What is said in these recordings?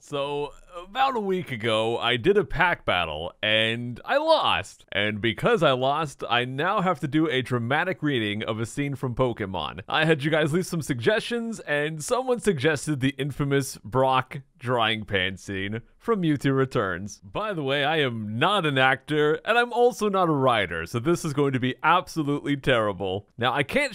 So, about a week ago, I did a pack battle and I lost. And because I lost, I now have to do a dramatic reading of a scene from Pokemon. I had you guys leave some suggestions, and someone suggested the infamous Brock drying pan scene from Mewtwo Returns. By the way, I am not an actor, and I'm also not a writer, so this is going to be absolutely terrible. Now, I can't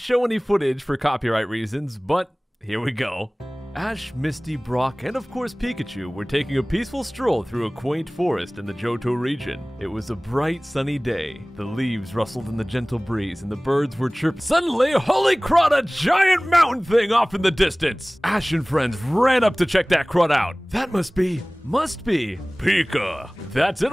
show any footage for copyright reasons, but here we go. Ash, Misty, Brock, and of course Pikachu were taking a peaceful stroll through a quaint forest in the Johto region. It was a bright, sunny day. The leaves rustled in the gentle breeze, and the birds were chirping. Suddenly, holy crud, a giant mountain thing off in the distance! Ash and friends ran up to check that crud out. That must be must be. Pika. That's it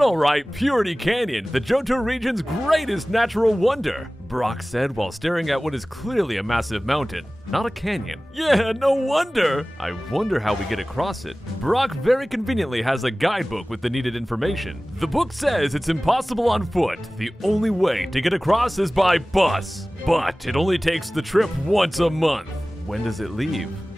alright, Purity Canyon, the Johto region's greatest natural wonder. Brock said while staring at what is clearly a massive mountain, not a canyon. Yeah, no wonder. I wonder how we get across it. Brock very conveniently has a guidebook with the needed information. The book says it's impossible on foot. The only way to get across is by bus. But it only takes the trip once a month. When does it leave?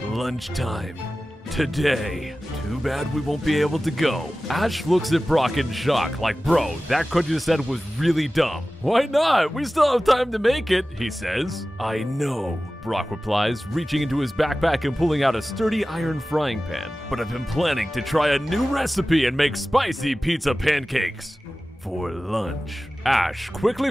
Lunchtime today. Too bad we won't be able to go. Ash looks at Brock in shock, like, bro, that crud you said was really dumb. Why not? We still have time to make it, he says. I know, Brock replies, reaching into his backpack and pulling out a sturdy iron frying pan. But I've been planning to try a new recipe and make spicy pizza pancakes for lunch. Ash quickly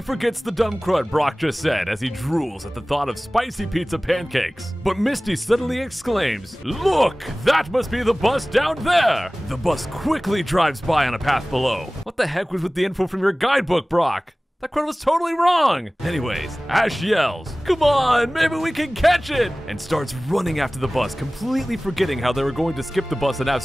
forgets the dumb crud Brock just said as he drools at the thought of spicy pizza pancakes. But Misty suddenly exclaims, Look! That must be the bus down there! The bus quickly drives by on a path below. What the heck was with the info from your guidebook, Brock? That crud was totally wrong! Anyways, Ash yells, Come on, maybe we can catch it! And starts running after the bus, completely forgetting how they were going to skip the bus and have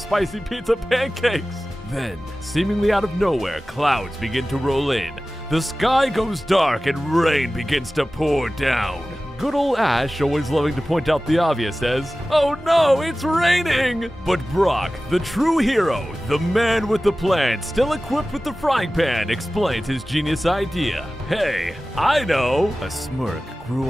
spicy pizza pancakes. Then, seemingly out of nowhere, clouds begin to roll in. The sky goes dark and rain begins to pour down. Good old Ash, always loving to point out the obvious, says, Oh no, it's raining! But Brock, the true hero, the man with the plan, still equipped with the frying pan, explains his genius idea. Hey, I know! A smirk grew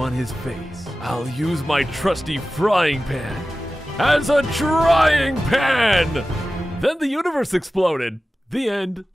on his face. I'll use my trusty frying pan as a drying pan! Then the universe exploded. The end.